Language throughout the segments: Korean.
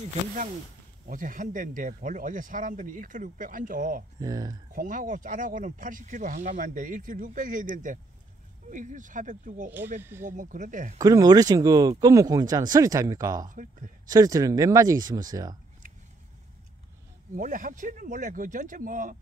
이 경상 어제 한 대인데 원래 어제 사람들이 1kg 600 안 줘. 예. 콩하고 쌀하고는 80kg 한가만데 1kg 600 해야 되는데 이게 400 주고 500 주고 뭐 그러대. 그러면 어르신 그 검은 콩 있잖아. 서리타입니까? 설득. 서리타를 몇 마디 심었어요? 몰래 합치는 몰래 그 전체 뭐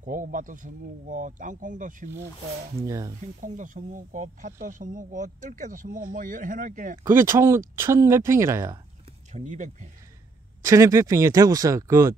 고구마도 스무고 땅콩도 심고 예. 흰콩도 스무고 팥도 스무고 뜰개도 스무고 뭐 해놓을게 그게 총 천 몇 평이라야? 1200평 천여 평이 대구서 그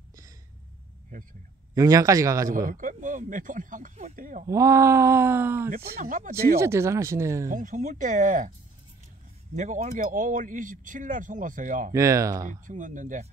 했어요. 영양까지 가가지고요. 어, 그뭐몇 번 안 가면 돼요. 와, 몇 번 안 가면 돼요. 진짜 대단하시네. 공 스물 때 내가 올게 5월 27일 날 송갔어요. 예, 심었는데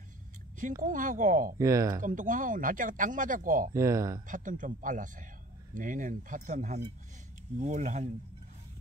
흰콩하고 예, 검둥콩하고 날짜가 딱 맞았고 예. 팥은 좀 빨랐어요. 내년 팥은 한 6월 한,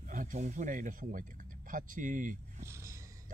한 중순에 이래 송거야 돼. 그때 팥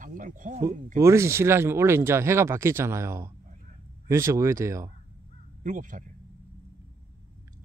어, 어르신 실례하지만 원래 이제 해가 바뀌었잖아요. 연세가 왜 돼요? 7살에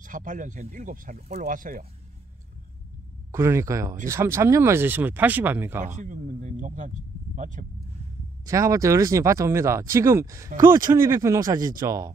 48년생 7살 올라왔어요. 그러니까요. 3, 3년 만에 있으면 80 아닙니까? 80년 농사 마쳐 제가 볼 때 어르신이 밭에 옵니다. 지금 그 1200평 농사 짓죠?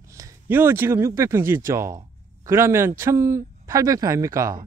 여 지금 600평 짓죠? 그러면 1800평 아닙니까?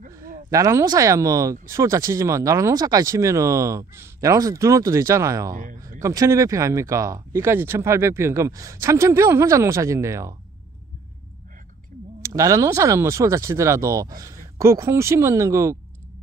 나라 농사야 뭐 수월자 치지만 나라 농사까지 치면은 나라 농사 두 농도 있잖아요. 예, 그럼 1200평 아닙니까? 이까지 1800평. 그럼 3000평은 혼자 농사 짓네요. 뭐 나라 농사는 뭐 수월자 치더라도 그 콩 심었는 그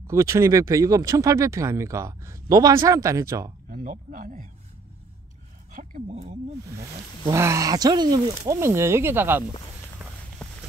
그거 1200평 이거 1800평 아닙니까? 노바 한 사람도 안 했죠. 높은 안 해요. 할 게 뭐 없는데 있어. 와, 저는 오면요, 여기다가 뭐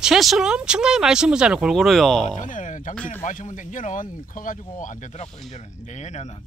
채소를 엄청나게 많이 심었잖아요, 골고루요. 아, 전에 작년에 마시는데 이제는 커가지고 안 되더라고 이제는 내년에는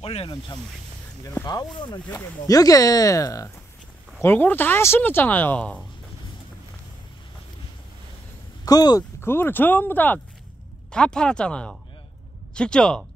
원래는 참 이제는 가을로는 저게 뭐 여기에 골고루 다 심었잖아요. 그, 그거를 전부 다, 다 팔았잖아요. 예. 직접.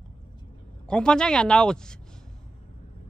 공판장이 안 나오고,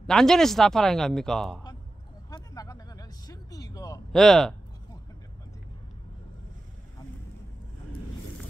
난전에서 다 팔아야 거 아닙니까? 공판에 나간 데가 신비 이거 예.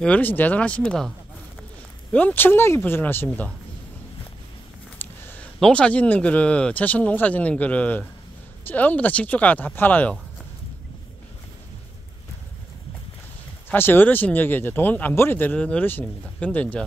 어르신 대단하십니다. 엄청나게 부지런하십니다. 농사 짓는 거를, 채소 농사 짓는 거를 전부 다 직접 가서 다 팔아요. 사실 어르신 여기 이제 돈 안 벌이 되는 어르신입니다. 근데 이제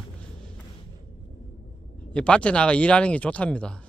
이 밭에 나가 일하는 게 좋답니다.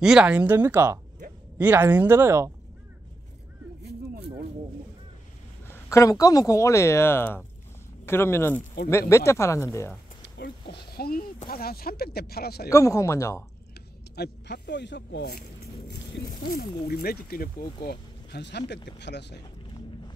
일 안 힘듭니까? 예? 일안 힘들어요. 힘들면 놀고 뭐. 그러면 검은 콩 올해 그러면은 몇대좀 팔았는데요? 어, 홍팥 한 300대 팔았어요 검은 콩만요. 아니 팥도 있었고 흰콩은 뭐 우리 매직끼리 뽑고 한 300대 팔았어요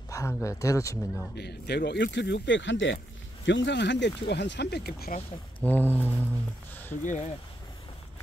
파는 거예요. 대로 치면요. 예, 대로 1kg 600 한 대 경상 한 대 치고 한 300개 팔았어 음, 그게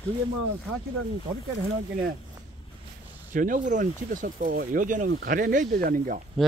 그게 뭐 사실은 도리깨를 해놓기에 저녁으로는 집에서 또 요새는 가래내야 되자는겨 예.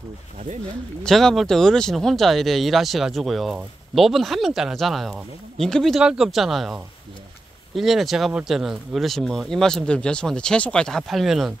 그 가래낸 제가 볼 때 어르신 혼자 이래 일하셔가지고요. 노분 한 명도 안 하잖아요. 인건비 들어갈 거 없잖아요. 예. 1년에 제가 볼 때는 어르신 뭐 이 말씀 드리면 죄송한데 채소까지 다 팔면은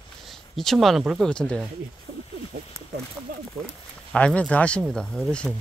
2천만 원 벌 것 같은데. 알면 더 하십니다. 어르신.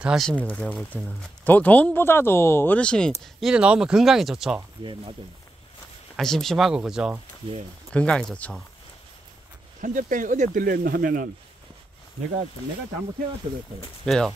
더 하십니다. 제가 볼 때는. 도- 돈보다도 어르신이 일에 나오면 건강이 좋죠. 예 맞아요 안 심심하고, 그죠? 예 건강이 좋죠. 한접병이 어디 들렸나 하면은 내가 내가 잘못해가 들었어요 왜요?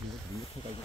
내가 잘못해가지고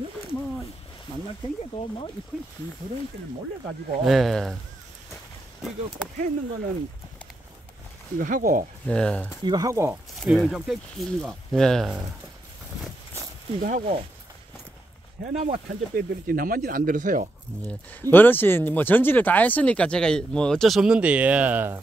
여기 뭐 만날 댕겨도 뭐 이큰 그런 때는 몰래 가지고 예, 이거 꼽혀 있는 거는 이거 하고 예, 이거 하고 예. 이거 좀 있는 거 예. 이거 하고 해나무가 탄저병 들었지 나만지는 안 들었어요 예. 어르신, 뭐, 전지를 다 했으니까 제가 뭐 어쩔 수 없는데, 예.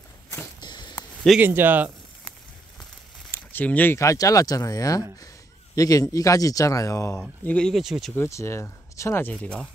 여기 이제, 지금 여기 가지 잘랐잖아요. 네. 여기 이 가지 있잖아요. 이거, 이거 지금 저거지. 천하제리가.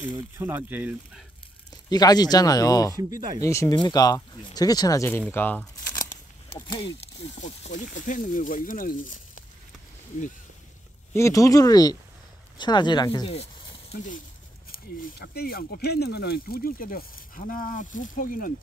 이거 천하 제일 이 가지 있잖아요. 이거 신비다 이거 이게 신비입니까? 예. 저게 꽃- 꽃이 꼽혀 있는 거고 이거는 이게 이게 두 줄이 않겠어요? 이게 근데 이 깍대기 안 꼽혀 있는 거는 두 줄째도 하나 두 포기는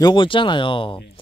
요거 있잖아요. 예.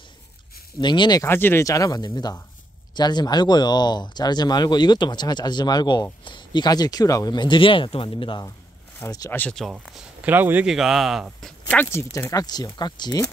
냉년에 가지를 자르면 안 됩니다. 자르지 말고요. 자르지 말고 이것도 마찬가지 자르지 말고 이 가지를 키우라고요. 맨들이야 놔두면 안 됩니다. 알았죠? 아셨죠? 그러고 여기가 깍지 있잖아요. 깍지요. 깍지.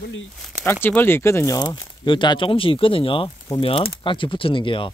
멀리 깍지벌레 있거든요. 여기 다 조금씩 있거든요. 보면 깍지 붙는 게요.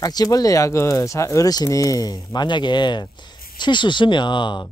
깍지벌레 약을 사- 어르신이 만약에 칠 수 있으면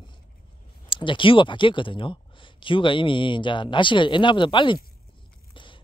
이제 기후가 바뀌었거든요. 기후가 이미 이제 날씨가 옛날보다 빨리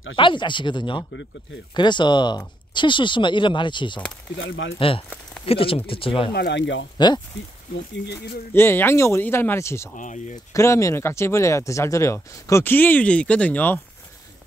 다시 빨리 따시거든요. 그럴 같아요. 그래서 칠 수 있으면 이런 말에 치소. 이달 말 예. 그때쯤 더 좋아요. 말 아닌가? 예? 이, 요- 이게 일월 예, 양력으로 이달 말에 치소. 아 예. 그러면은 깍지벌레가 더 잘 들어요. 그 기계 유제 있거든요.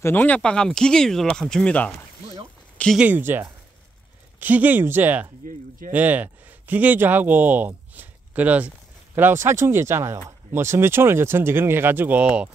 그 농약방 가면 기계 유제로 하면 줍니다. 뭐요? 기계 유제. 기계 유제. 이게 유제. 예. 기계 유제하고, 그래, 그러고 살충제 있잖아요. 뭐, 스미촌을 전지 그런 거 해가지고,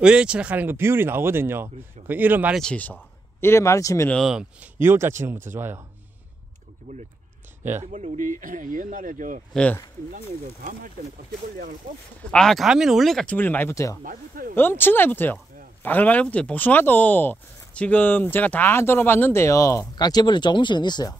의회 칠하는 그 비율이 나오거든요. 그렇죠. 그 1월 말에 치서. 1월 말에 치면은 2월달 치는 것부터 좋아요. 깍지벌레. 예. 깍지벌레 우리 옛날에 저 예. 임랑에 그 감할 때는 깍지벌레 약을 꼭. 아, 가면은 원래 깍지벌레 많이 붙어요. 많이 붙어요. 엄청나게 붙어요. 예. 바글바글 붙어요. 복숭아도 지금 제가 다 돌아봤는데요. 깍지벌레 조금씩은 있어요.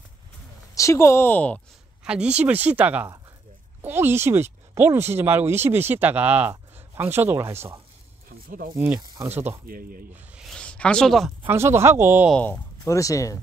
치고 한 20일 쉬다가 꼭 20일, 보름 쉬지 말고 20일 쉬다가 황소독을 했어. 황소도. 음, 황소독. 예 예 예. 황소독, 황소독 하고 어르신.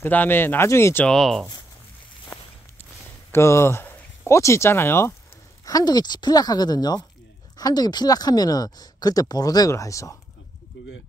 그 다음에 나중에 있죠. 그 꽃이 있잖아요. 한두 개 필락하거든요. 한두 개 필락하면은 그때 보로덱을 했어. 그게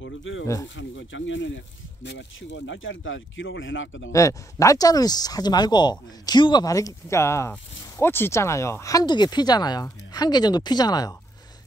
보르도요 네. 하는 거 작년에 내가 치고 날짜를 다 기록을 해놨거든. 예, 날짜를 하지 말고 네. 기후가 바르니까 꽃이 있잖아요. 한두 개 피잖아요. 예. 한개 정도 피잖아요.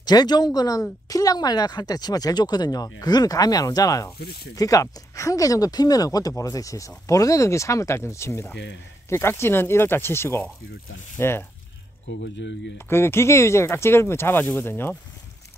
제일 좋은 거는 필락말락 할 때 치면 제일 좋거든요. 예. 그거는 감이 안 오잖아요. 그렇지. 그러니까 한 개 정도 피면은 그때 보로덱 치서. 보로덱은 3월달 정도 칩니다. 예. 그 깍지는 1월달 치시고, 1월달. 예. 그거 저기 그 기계 유제가 깍지 걸면 잡아주거든요.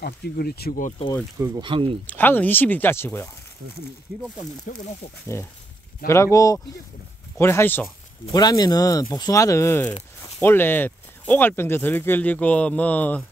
악기 그리치고 또 그 황 황은 20일달 치고요. 기록 가면 적어놓고 가. 예. 나 그러고 이제 뿌려. 고래 하이소. 그러면은 복숭아를 원래 오갈병도 덜 걸리고 뭐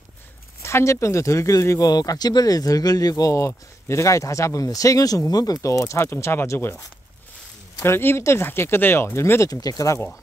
탄저병도 덜 걸리고 깍지벌레도 덜 걸리고 여러 가지 다 잡으면 세균성 구멍병도 자- 좀 잡아주고요. 그럼 잎들이 다 깨끗해요. 열매도 좀 깨끗하고.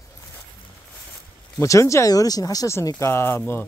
뭐 전지하에 어르신 하셨으니까 뭐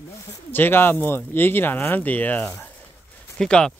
제가 뭐 얘기는 안 하는데 예. 그러니까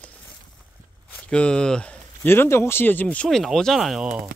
그 이런데 혹시 지금 순이 나오잖아요.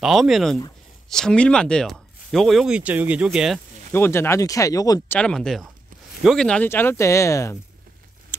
나오면은 싹 밀면 안 돼요. 요거 요거 있죠 여기 요게 요거 이제 나중에 캐 요거 자르면 안 돼요. 요게 나중에 자를 때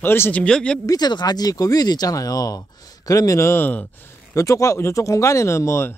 어르신 지금 옆, 옆 밑에도 가지 있고 위에도 있잖아요. 그러면은 요쪽 과- 요쪽 공간에는 뭐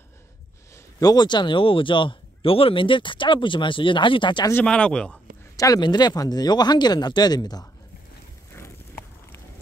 요거 있잖아요. 요거 그죠? 요거를 맨들에 탁 잘라붙지 마세요. 이거 나중에 다 자르지 말라고요. 잘라 맨들에 안 되네. 요거 한 개는 놔둬야 됩니다.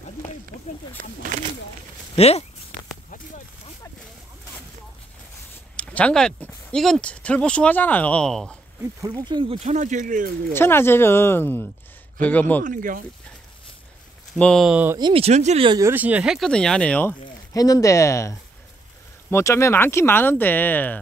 안. 예? 가지가 장까지 장갑 이건 털복숭아잖아요. 이 털복숭 그 천하제일이에요. 천하젤은 그거 뭐. 뭐 이미 전지를 여- 어르신이 했거든요 안 해요 예. 했는데 뭐 좀에 많긴 많은데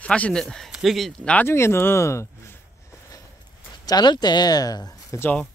사실 내- 여기 나중에는 자를 때 그죠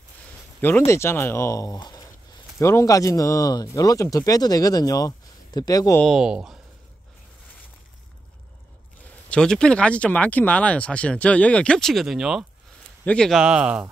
요런 데 있잖아요 요런 가지는 요로 좀 더 빼도 되거든요 더 빼고 저주피는 가지 좀 많긴 많아요 사실은 저 여기가 겹치거든요 여기가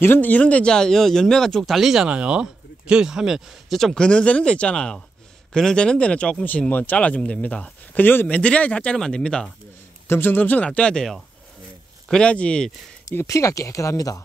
이런 이런 데 이제 여- 열매가 쭉 달리잖아요. 그 하면 이제 좀 그늘되는 데 있잖아요. 그늘되는 데는 조금씩 뭐 잘라주면 됩니다. 근데 여기 맨들이아에 다 자르면 안 됩니다. 덤성덤성 놔둬야 돼요. 그래야지 이거 피가 깨끗합니다.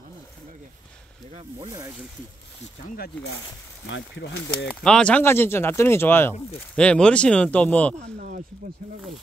내가 몰래 가 그렇지 이 장가지가 많이 필요한데 아 장가지는 좀 놔두는 게 좋아요. 예, 머리씨는 또뭐 맞나 싶은 생각을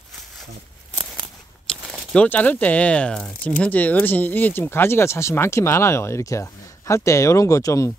요걸 자를 때 지금 현재 어르신 이게 지금 가지가 사실 많긴 많아요. 이렇게 할 때 요런 거좀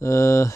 어,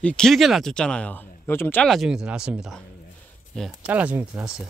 이 길게 놔뒀잖아요. 요 좀 잘라주는 게 더 낫습니다. 예, 잘라주는 게 더 낫어요.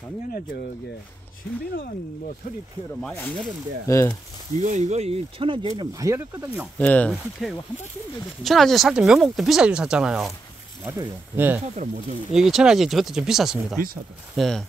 작년에 저게 신비는 뭐 서리 피해로 많이 안 열었는데 예, 이거 이거 이 천하제일은 많이 열었거든요. 예. 이 밑에 이거 한 바퀴인데도 천하지 살때 묘목도 비싸게 샀잖아요. 맞아요. 예. 비싸더라 모종. 여기 천하지 저것도 좀 비쌌습니다. 비싸더라. 예.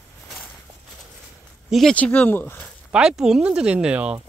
이게 지금 파이프 없는 데도 있네요.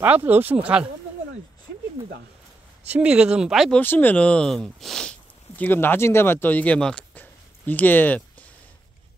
파이프 없으면 갈, 없는 거는 신비입니다. 신비 그러면 파이프 없으면은 지금 나중 되면 또 이게 막 이게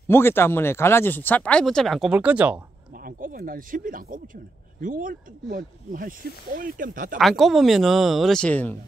목에 때문에 갈라질 수, 자, 파이프 어차피 안 꼽을 거죠? 뭐안 꼽아 난 신비도 안 꼽았잖아 6월 뭐 한 15일 때면 다 따. 안 꼽으면은 어르신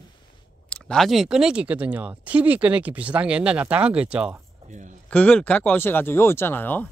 나중에 꺼내기 있거든요. TV 꺼내기 비슷한 게 옛날에 납작한 거 있죠. 예. 그걸 갖고 오셔가지고 요 있잖아요.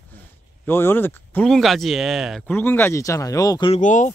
요 요런 데 굵은 가지에 굵은 가지 있잖아요. 요 걸고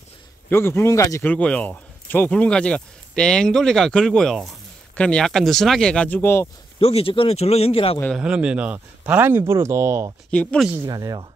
여기 굵은 가지 걸고요. 저 굵은 가지가 뺑 돌리가 걸고요. 그러면 약간 느슨하게 해가지고 여기 저거는 줄로 연결하고 해- 하면은 바람이 불어도 이게 부러지지가 않아요.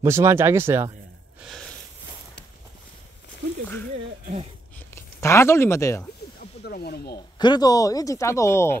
무슨 말인지 알겠어요? 근데 그게 다 돌리면 돼요. 뭐. 그래도 일찍 짜도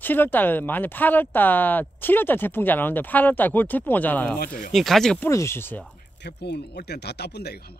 7월달 만약 8월달 7월달 태풍이 안 오는데 8월달 9월 태풍 오잖아요. 맞아요. 이 가지가 부러질 수 있어요. 태풍 올 때는 다 따쁜다 이거 아마.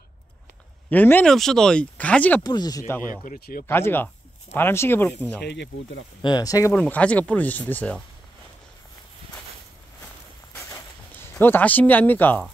열매는 없어도 이 가지가 부러질 수 예, 있다고요. 예, 그렇지. 가지가 바람 시게 불었군요. 세개 보더라고. 예, 세게 불으면 가지가 부러질 수도 있어요. 이거 다 신비합니까?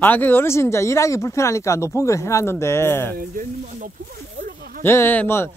아, 그 어르신 이제 일하기 불편하니까 높은 걸 해놨는데, 예, 이제 뭐 높은 걸 올라가. 예, 예, 뭐.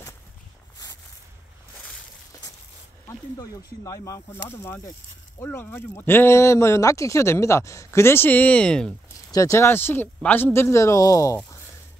한진도 역시 나이 많고 나도 많은데 올라가지 못해. 예, 뭐, 낮게 키워도 됩니다. 그 대신, 제- 제가 시, 말씀드린 대로,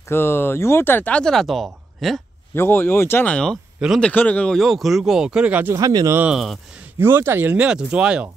그, 6월달에 따더라도, 예? 요거, 요거 있잖아요. 요런데 걸어, 걸고, 요 걸고, 그래가지고 하면은, 6월달에 열매가 더 좋아요.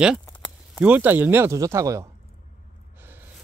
예? 6월달 열매가 더 좋다고요.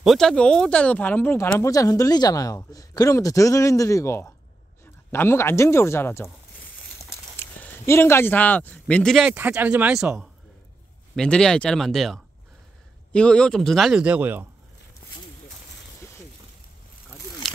어차피 5월달에도 바람 불고 바람 불 때는 흔들리잖아요. 그러면 더덜 흔들리고, 나무가 안정적으로 자라죠. 이런 가지 다, 맨드리아에 다 자르지 마이소. 맨드리아에 자르면 안 돼요. 이거, 이거 좀 더 날려도 되고요.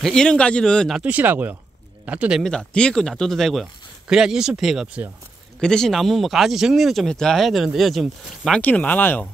이런 가지를 놔두시라고요. 놔둬도 됩니다. 뒤에 거 놔둬도 되고요. 그래야지 일수 피해가 없어요. 그 대신 나무 뭐 가지 정리는 좀더 해야 되는데, 이거 지금 많기는 많아요.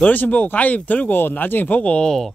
어르신 보고 가위 들고 나중에 보고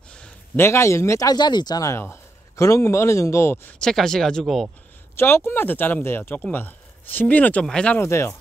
내가 열매 딸 자리 있잖아요. 그런 거면 어느 정도 체크하셔가지고 조금만 더 자르면 돼요. 조금만. 신비는 좀 많이 자라도 돼요.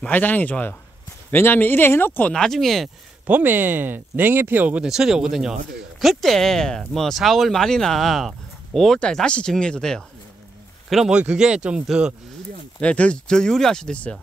많이 자르는 게 좋아요. 왜냐하면 이래 해놓고 나중에 봄에 냉해 피해 오거든요. 설이 오거든요. 맞아요. 그때 뭐 4월 말이나 5월 달에 다시 정리해도 돼요. 그럼 뭐 그게 좀 더 네, 더, 더 유리할 수도 있어요.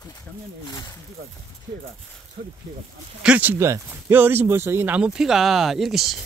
그 작년에 이 신비가 피해가 서리 피해가. 그렇지, 그거예요. 이 어르신 벌써 이 나무 피가 이렇게 시,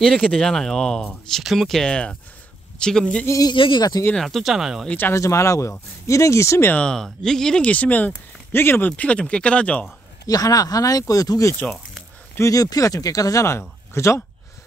이렇게 되잖아요. 시커멓게. 지금 이, 이- 여기 같은 거 이래 놔뒀잖아요. 이거 자르지 말라고요. 이런 게 있으면, 여기 이런 게 있으면, 여기는 뭐 피가 좀 깨끗하죠. 이 하나, 하나 있고, 여기 두개 있죠. 두 개, 피가 좀 깨끗하잖아요. 그죠?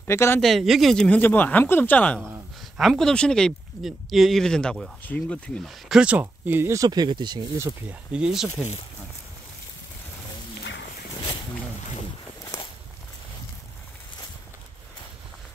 깨끗한데, 여기는 지금 현재 보면 아무것도 없잖아요. 아, 아무것도 없으니까 이, 이, 이래 된다고요. 지인 같은 게 나. 그렇죠. 이게 일소피해 그 뜻이에요. 일소피해. 이게 일소피해입니다.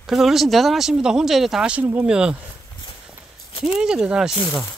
그래서 어르신 대단하십니다. 혼자 이렇게 다 하시는 거 보면 진짜 대단하십니다.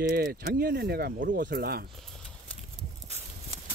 이게 작년에 내가 모르고 설라.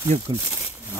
이거 그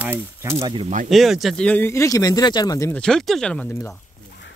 많이 장가지를 많이. 예, 이렇게 맨드리아 자르면 안 됩니다. 절대로 자르면 안 됩니다.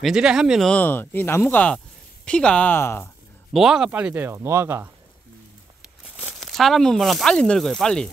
맨드리아 하면은 이 나무가 피가 노화가 빨리 돼요. 노화가 사람은 몰라 빨리 늙어요. 빨리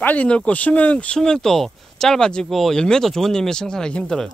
빨리 늙고 수명 수명도 짧아지고 열매도 좋은 열매 생산하기 힘들어요.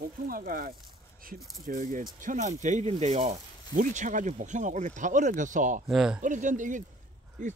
복숭아가 시- 저기 천안 제일인데요. 물이 차가지고 복숭아가 이렇게 다 얼어졌어. 예, 얼어졌는데 이게 이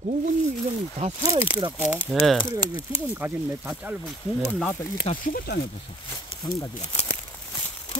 구근 이런 다 살아 있더라고. 예, 그래가 이제 죽은 가지는 다 잘라보고 구근 네. 놔둬 이게 다 죽었잖아요, 벌써 한 가지가.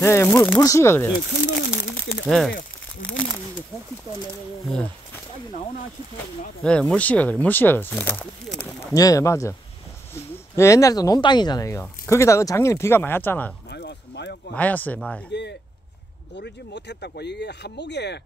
예, 물 물씨가 그래요. 네, 큰 거는 이렇게 네. 네. 보면 이게 속기도 내고 네. 싹이 나오나 싶어서 나도 예, 물씨가 그래, 물씨가 그렇습니다. 예, 예, 맞아. 예, 옛날에 또 논땅이잖아요, 이거. 거기다 작년에 비가 많이 왔잖아요. 많이 와서 많이 왔고 많이 왔어요, 많이. 이게 고르지 못했다고 이게 한목에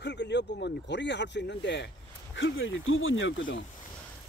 흙을 엿보면 고르게 할 수 있는데 흙을 두 번 엿거든.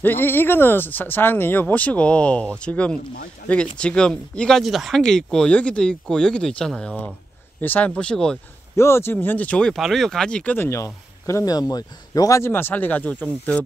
이, 이, 이거는 사, 사장님, 이거 보시고, 지금. 여기, 지금, 이 가지도 한 개 있고, 여기도 있고, 여기도 있잖아요. 이 사장님 보시고, 요, 지금 현재 저기 바로 요 가지 있거든요. 그러면 뭐, 요 가지만 살려 가지고 좀 더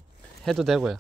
해도 되고요.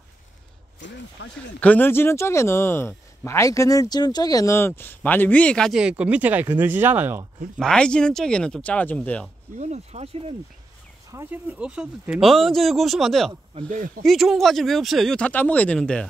그늘지는 쪽에는, 많이 그늘지는 쪽에는, 많이 위에 가지가 있고, 밑에 가지 그늘지잖아요. 그렇죠. 많이 지는 쪽에는 좀 잘라주면 돼요. 이거는 사실은 사실은 없어도 되는 어, 거 언제 이거 없으면 안 돼요. 안 돼요. 이 좋은 가지 왜 없어요? 이거 다 따먹어야 되는데.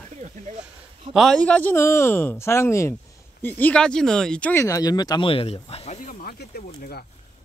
아, 이 가지는, 사장님, 이, 이 가지는 이쪽에 열매 따먹어야 돼요. 가지가 많기 때문에 내가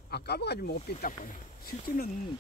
아까워가지고 못 삐딱고요. 실제는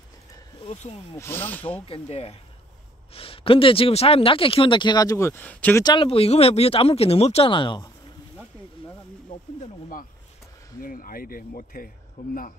없으면 뭐 건강 좋겠는데 근데 지금 사람 낮게 키운다 해가지고 저거 잘라보고 이거 따먹을 게 너무 없잖아요. 낮게 내가 높은 데는 그만 얘는 아이래 못해 겁나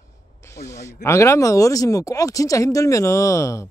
올라가기. 안 아, 그러면 어르신 뭐 꼭 진짜 힘들면은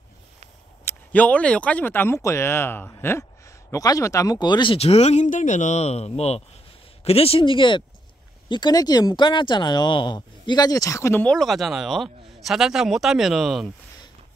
요 원래 요까지만 따먹고 예. 예? 요까지만 따먹고 어르신 정 힘들면은 뭐 그 대신 이게 이 꺼내기에 묶어놨잖아요. 이 가지가 자꾸 너무 올라가잖아요. 사다리 타고 못 따면은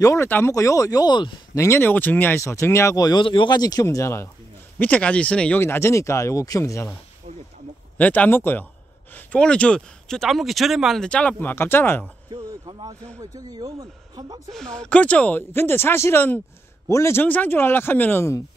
요걸 따먹고 요요 냉년에 요거 정리하이소. 정리하고 요요 가지 키우면 되잖아요. 밑에 가지 있으니 여기 낮으니까 요거 키우면 따먹 네, 따먹고요. 저 원래 저, 저 따먹기 저래 많은데 잘라보면 아깝잖아요. 그렇죠. 근데 사실은 원래 정상적으로 하려고 하면은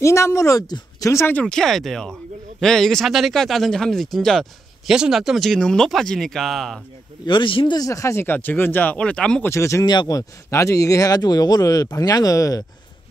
이 나무를 정상적으로 키워야 돼요. 예, 이거 사다리까지 따든지 하면 진짜 계속 놔두면 저게 너무 높아지니까. 여럿이 힘들서 하니까 저거 이제 원래 따먹고 저거 정리하고 나중에 이거 해가지고 요거를 방향을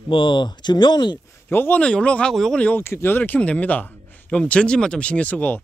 뭐 지금 요거는 요거는 요로 가고 요거는 요 요대로 키우면 됩니다. 좀 전지만 좀 신경 쓰고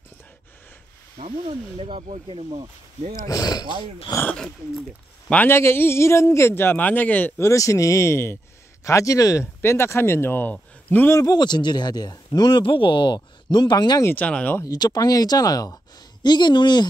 나무는 내가 볼 때는 뭐 내가 과일을 하기 때문인데 만약에 이, 이런 게 이제 만약에 어르신이 가지를 뺀다 하면요 눈을 보고 전지를 해야 돼요 눈을 보고 눈 방향이 있잖아요 이쪽 방향 있잖아요 이게 눈이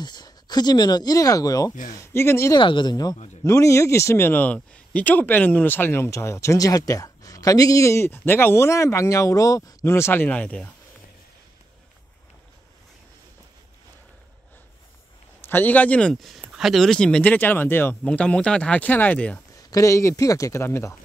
커지면은 이래 가고요 예 이건 이래 가거든요 맞아요. 눈이 여기 있으면은 이쪽을 빼는 눈을 살리면 좋아요 전지할 때 그럼 이게, 이게 이- 내가 원하는 방향으로 눈을 살리놔야 돼요 한이 가지는 하여튼 어르신이 맨들에 자르면 안 돼요. 몽땅몽땅 다 캐놔야 돼요. 그래 이게 피가 깨끗합니다.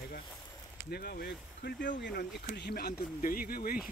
내가 내가 왜 글 배우기는 이 글 힘이 안 드는데 이게 왜글 힘이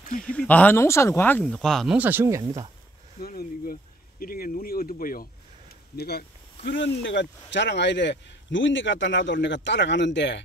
아 농사는 과학입니다. 과학. 농사 쉬운 게 아닙니다. 너는 이거 이런 게 눈이 어두 보여. 내가 그런 내가 자랑 아이래 누군데 갖다 놔도 내가 따라가는데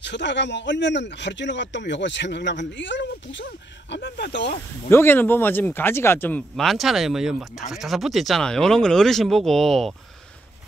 서다가면 얼면은 하루 종일 갔다 오면 요거 생각나는데 이거는 뭐 북선 안만 봐도 여기는 보면 지금 가지가 좀 많잖아요. 뭐 다삭다삭 붙어 있잖아요. 이런 걸 어르신 보고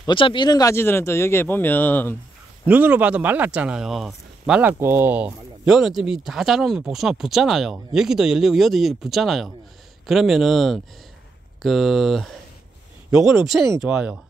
어차피 이런 가지들은 또 여기에 보면 눈으로 봐도 말랐잖아요. 말랐고. 여기는 또다 자르면 복숭아 붙잖아요. 여기도 열리고 여기도 열- 붙잖아요. 네. 그러면은 그 요걸 없애는 게 좋아요.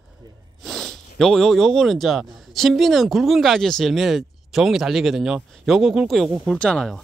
요거 요 요거는 이제 신비는 굵은 가지에서 열매 좋은 게 달리거든요. 요거 굵고 요거 굵잖아요.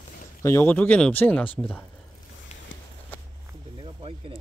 요거 두 개는 없애는 게 낫습니다. 근데 내가 보니까네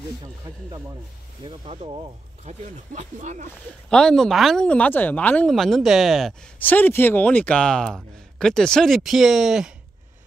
이게 참 가진다만 내가 봐도 가지가 너무 많아. 아니 뭐 많은 건 맞아요. 많은 건 맞는데 서리 피해가 오니까 네. 그때 서리 피해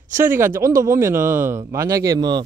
서리가 이제 온도 보면은 만약에 뭐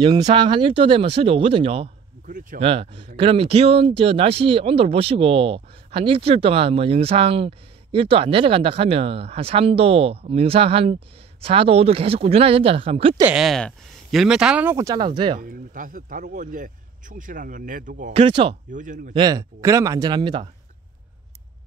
영상 한 1도 되면 서리 오거든요. 그렇죠. 예. 그러면 기온 저 날씨 온도를 보시고 한 일주일 동안 뭐 영상 1도 안 내려간다 하면 한 3도 뭐 영상 한 4도 5도 계속 꾸준하게 된다 하면 그때 열매 달아놓고 잘라도 돼요. 네, 다섯 다르고 이제 충실한 건 내두고 그렇죠. 여전한 건 예. 그러면 안전합니다.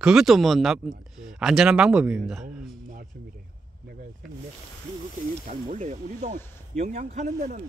그것도 뭐 나, 그 안전한 방법입니다. 좋은 말씀이래요. 내가 그렇게 이걸 잘 몰라요. 우리도 영양 하는 데는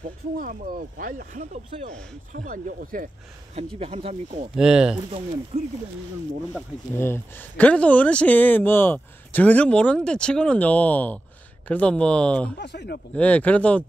복숭아 뭐 과일 하나도 없어요. 사과 이제 옷에 한 집에 한 사람 있고 예. 우리 동네는 그렇게 되면 이걸 모른다 하지. 예. 그래도 어르신 뭐 전혀 모르는데 치고는요. 그래도 뭐 봤어요. 예, 그래도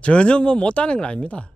전혀 뭐 못하는 건 아닙니다.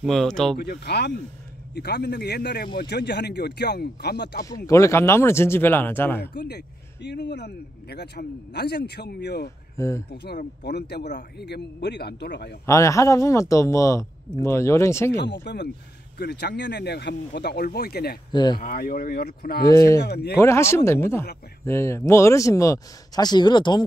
뭐또 그저 감, 이 감 있는 게 옛날에 뭐 전지하는 게 그냥 감만 따쁘면 원래 감나무는 전지 별로 안 하잖아요. 근데 이런 거는 내가 참 난생 처음이요 예. 복숭아를 보는 때문에 이게 머리가 안 돌아가요. 아니 하다 보면 또 뭐뭐 요령이 생긴. 한못 빼면 그 작년에 내가 한 보다 올 보니까네 예. 아 요, 요렇구나 예. 생각은 얘 그래 하시면 됩니다. 예, 예. 뭐 어르신 뭐 사실 이걸로 돈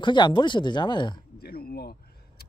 크게 안 벌으셔도 되잖아요. 이제는 뭐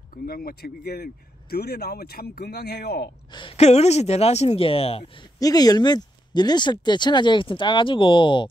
건강 뭐참 이게 덜에 나오면 참 건강해요. 그 어르신 대단하신 게 이거 열매 열렸을 때 천하제 같은 따가지고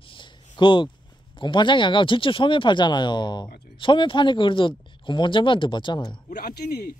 그 공판장에 안 가고 직접 소매 팔잖아요. 맞아요. 소매 파니까 그래도 공판장보다 더 받잖아요. 우리 안찐이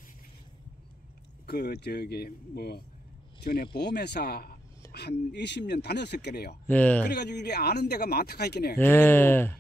그 저기 뭐 전에 보험회사 한 20년 다녔었겠래요. 예. 그래가지고 이래 아는 데가 많다 하겠네. 예.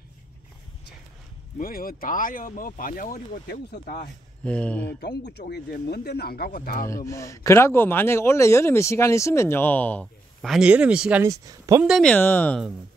뭐요 다요 뭐 반야월이고 대구서 다 예. 뭐 동구 쪽에 이제 먼 데는 안 가고 다 예. 그 뭐. 그러고 만약에 원래 여름에 시간이 있으면요. 만약 여름에 시간이 있... 봄 되면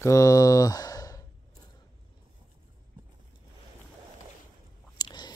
그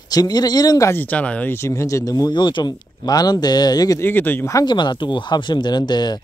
지금 이런 이런 가지 있잖아요. 지금 현재 너무 여기 좀 많은데 여기도 여기도 한 개만 놔두고 하시면 되는데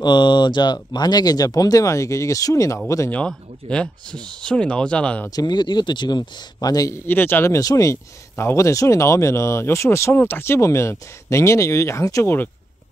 어, 자, 만약에 이제 봄 되면 이게, 이게 순이 나오거든요. 나오지. 예? 수- 순이 나오잖아요. 지금 이것, 이것도 지금 만약에 이래 자르면 순이 나오거든요. 순이 나오면은 요 순을 손으로 딱 집으면 냉년에 요 양쪽으로,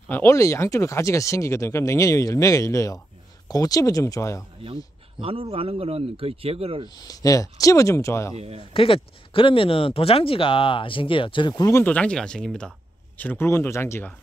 아, 원래 양쪽으로 가지가 생기거든요. 그럼 냉년에 요 열매가 열려요. 그거 집어주면 좋아요. 양 안으로 가는 거는 거의 제거를 예, 집어주면 좋아요. 예. 그러니까 그러면은 도장지가 안 생겨요. 저는 굵은 도장지가 안 생깁니다. 저는 굵은 도장지가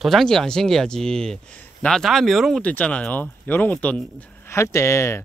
도장지가 안 생겨야지. 나 다음에 이런 것도 있잖아요. 이런 것도 할 때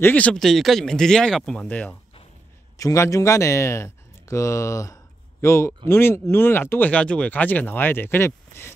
여기서부터 여기까지 맨들리하게 가보면 안 돼요. 중간 중간에 그 요 눈이 눈을 놔두고 해가지고 가지가 나와야 돼. 그래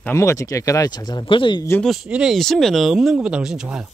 나무가 좀 깨끗하게 잘 자라. 그래서 이 정도 수- 이래 있으면은 없는 것보다 훨씬 좋아요.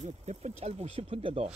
이거 몇번 짧고 싶은데도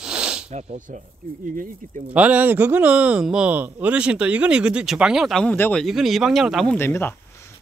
야 도서 이- 이게 있기 때문에 아니 아니 그거는 뭐 어르신 또 이거는 이거 저 방향으로 담으면 되고요. 이거는 이 방향으로 담으면 됩니다.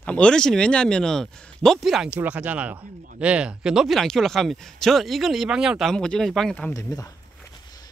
담- 어르신이 왜냐하면은 높이를 안 키우려고 하잖아요. 예, 그 높이를 안 키우려고 하면 저 이거는 이 방향으로 담고 이건 이 방향으로 담으면 됩니다.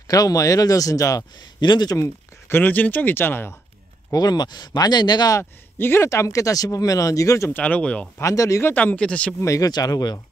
그리고 뭐 예를 들어서 이제 이런 데 좀 그늘지는 쪽이 있잖아요. 그거는 뭐 만약에 내가 이거를 담겠다 싶으면은 이걸 좀 자르고요. 반대로 이걸 담겠다 싶으면 이걸 자르고요.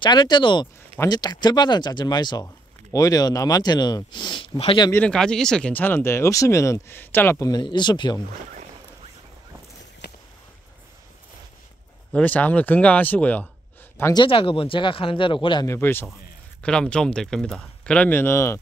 자를 때도 완전 딱 들바닥을 짜지 마이소. 오히려 남한테는 뭐 하기하면 이런 가지 있어 괜찮은데 없으면은 잘라보면 일손피 옵니다. 어르신 아무래도 건강하시고요. 방제 작업은 제가 하는 대로 고려하면 해보이소. 그러면 좀 될 겁니다. 그러면은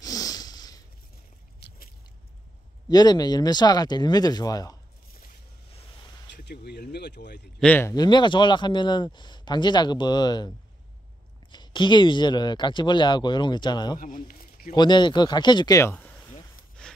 여름에 열매 수확할 때 열매들이 좋아요. 첫째 그 열매가 좋아야 되죠. 예, 열매가 좋으려고 하면은 방제 작업은 기계 유지를 깍지벌레하고 이런 거 있잖아요. 한번 그내 그 각해 줄게요.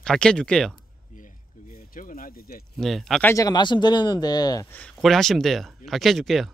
각해 줄게요. 예, 그게 적어놔야 되지. 네. 아까 제가 말씀드렸는데 고려하시면 돼요. 각해 줄게요.